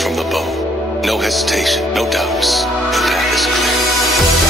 from the bow. No hesitation, no doubts. The path is clear.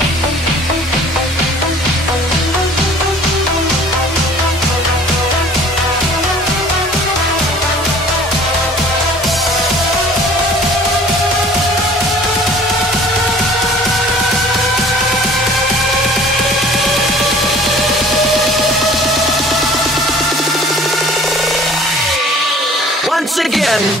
Once again.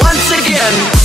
Once again.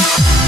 Once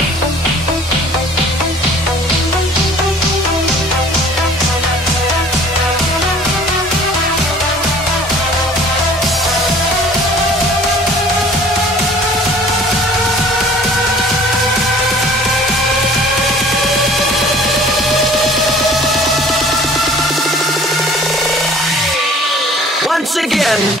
again.